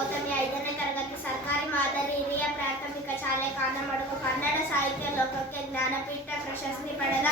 ಗೌತಮಿ ಐದನೇ ತರಗತಿ ಸರ್ಕಾರಿ ಮಾದರಿ ಹಿರಿಯ ಪ್ರಾಥಮಿಕ ಶಾಲೆ ಕಾನಮಡುಗು ಕನ್ನಡ ಸಾಹಿತ್ಯ ಲೋಕಕ್ಕೆ ಜ್ಞಾನಪೀಠ ಪ್ರಶಸ್ತಿ ಪಡೆದ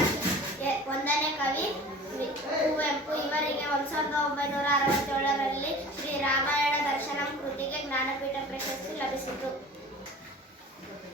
ಒಂದನೇ ಕವಿ ಕುವೆಂಪು. ಇವರಿಗೆ ಒಂದು ಸಾವಿರದ ಒಂಬೈನೂರ ಅರವತ್ತೇಳರಲ್ಲಿ ಶ್ರೀ ರಾಮಾಯಣ ದರ್ಶನಂ ಕೃತಿಗೆ ಜ್ಞಾನಪೀಠ ಪ್ರಶಸ್ತಿ ಲಭಿಸಿತು.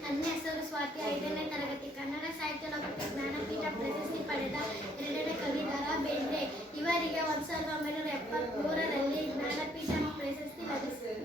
ನನ್ನ ಹೆಸರು ಸ್ವಾತಿ. ಐದನೇ ತರಗತಿ ಕನ್ನಡ ಸಾಹಿತ್ಯ ಲೋಕಕ್ಕೆ ಜ್ಞಾನಪೀಠ ಪ್ರಶಸ್ತಿ ಪಡೆದ ಎರಡನೇ ಕವಿ ದರಾ ಬೇಂದ್ರೆ ಇವರಿಗೆ ಒಂದು ಸಾವಿರದ ಒಂಬೈನೂರ ಎಪ್ಪತ್ಮೂರರಲ್ಲಿ ಜ್ಞಾನಪೀಠ ಪ್ರಶಸ್ತಿ ಲಭಿಸಿತು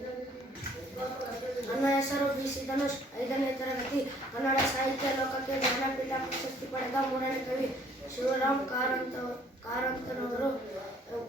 ನನ್ನ ಹೆಸರು ಬಿ ಸಿ ಧನುಷ್ ಐದನೇ ತರಗತಿ ಕನ್ನಡ ಸಾಹಿತ್ಯ ಲೋಕಕ್ಕೆ ಜ್ಞಾನಪೀಠ ಪ್ರಶಸ್ತಿ ಪಡೆದ ಮೂರನೇ ಕವಿ ಶಿವರಾಮ್ ಕಾರಂತ ಕಾರಂತನವರು.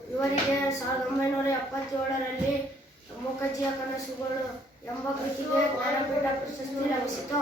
ಇವರಿಗೆ ಸಾವಿರದ ಒಂಬೈನೂರ ಎಪ್ಪತ್ತೇಳರಲ್ಲಿ ಮೂಕಜ್ಜಿಯ ಕನಸುಗಳು ಎಂಬ ಕೃತಿಗೆ ಜ್ಞಾನಪೀಠ ಪ್ರಶಸ್ತಿ ಲಭಿಸಿತು.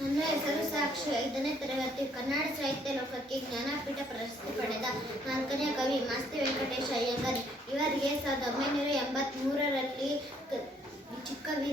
ನನ್ನ ಹೆಸರು ಸಾಕ್ಷಿ. ಐದನೇ ತರಗತಿ ಕನ್ನಡ ಸಾಹಿತ್ಯ ಲೋಕಕ್ಕೆ ಜ್ಞಾನಪೀಠ ಪ್ರಶಸ್ತಿ ಪಡೆದ ನಾಲ್ಕನೇ ಕವಿ ಮಾಸ್ತಿ ವೆಂಕಟೇಶ ಅಯ್ಯಂಗರ್ ಇವರಿಗೆ ಸಾವಿರದ ಒಂಬೈನೂರ ಎಂಬತ್ಮೂರರಲ್ಲಿ ಕ-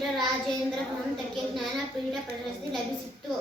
ವೀರರಾಜೇಂದ್ರ ಗ್ರಂಥಕ್ಕೆ ಜ್ಞಾನಪೀಠ ಪ್ರಶಸ್ತಿ ಲಭಿಸಿತ್ತು.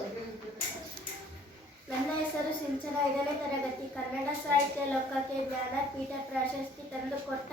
ನನ್ನ ಹೆಸರು ಸಿಂಚನ. ಐದನೇ ತರಗತಿ ಕನ್ನಡ ಸಾಹಿತ್ಯ ಲೋಕಕ್ಕೆ ಜ್ಞಾನಪೀಠ ಪ್ರಶಸ್ತಿ ತಂದುಕೊಟ್ಟ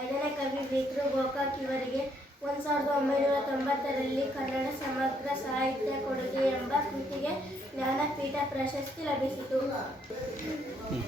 ಐದನೇ ಕವಿ ಬಿದ್ರು ಗೋಕಾಕ್ ಇವರಿಗೆ. ಒಂದು ಸಾವಿರದ ಒಂಬೈನೂರ ತೊಂಬತ್ತರಲ್ಲಿ ಕನ್ನಡ ಸಮಗ್ರ ಸಾಹಿತ್ಯ ಕೊಡುಗೆ ಎಂಬ ಕೃತಿಗೆ ಜ್ಞಾನಪೀಠ ಪ್ರಶಸ್ತಿ ಲಭಿಸಿತು.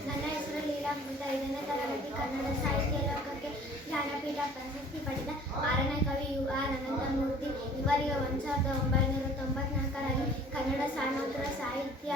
ನನ್ನ ಹೆಸರು ಲೀಲಾ ಐದನೇ ತರಗತಿ ಕನ್ನಡ ಸಾಹಿತ್ಯ ಲೋಕಕ್ಕೆ ಜ್ಞಾನಪೀಠ ಪ್ರಶಸ್ತಿ ಪಡೆದ ಆರನೇ ಕವಿ ಯು ಆರ್ ಅನಂತಮೂರ್ತಿ. ಇವರಿಗೆ ಒಂದು ಸಾವಿರದ ಒಂಬೈನೂರ ತೊಂಬತ್ನಾಲ್ಕರಲ್ಲಿ ಕನ್ನಡ ಸಮಗ್ರ ಸಾಹಿತ್ಯ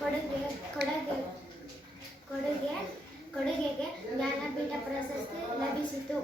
ಕೊಡುಗೆ ಕೊಡುಗೆ ಕೊಡುಗೆ, ಕೊಡುಗೆಗೆ ಜ್ಞಾನಪೀಠ ಪ್ರಶಸ್ತಿ ಲಭಿಸಿತು.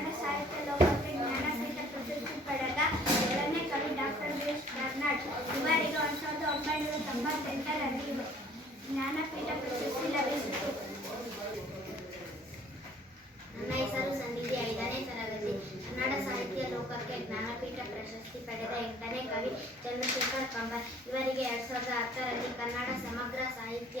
ಪ್ರಶಸ್ತಿ ಪಡೆದ ಎಂಟನೇ ಕವಿ ಚಂದ್ರಶೇಖರ್ ಕಂಬರ್ ಇವರಿಗೆ ಎರಡ್ ಸಾವಿರದ ಹತ್ತರಲ್ಲಿ ಕನ್ನಡ ಸಮಗ್ರ ಸಾಹಿತ್ಯ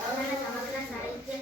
ಕನ್ನಡ ಸಮಗ್ರ ಸಾಹಿತ್ಯ